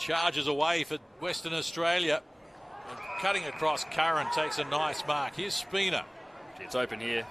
charges away for Western Australia. And cutting across Curran takes a nice mark. Here's Spina. It's open here.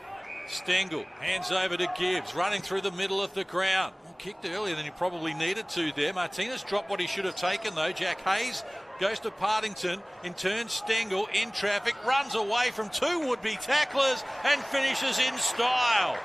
Stengle hands over to Gibbs, running through the middle of the ground. Well, kicked earlier than he probably needed to there. Martinez dropped what he should have taken though. Jack Hayes goes to Partington. In turn, Stengle in traffic runs away from two would-be tacklers and finishes in style.